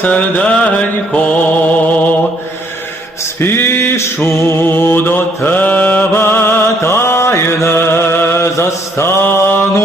серденько, спішу до тебе, тайне застану,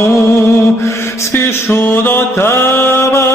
спішу до тебе,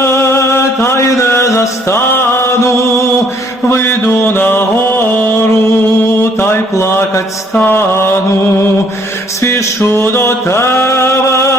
тайне застану, вийду на гору, та й плакать стану, спішу до тебе,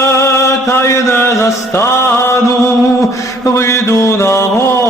та й не застану, вийду на гору.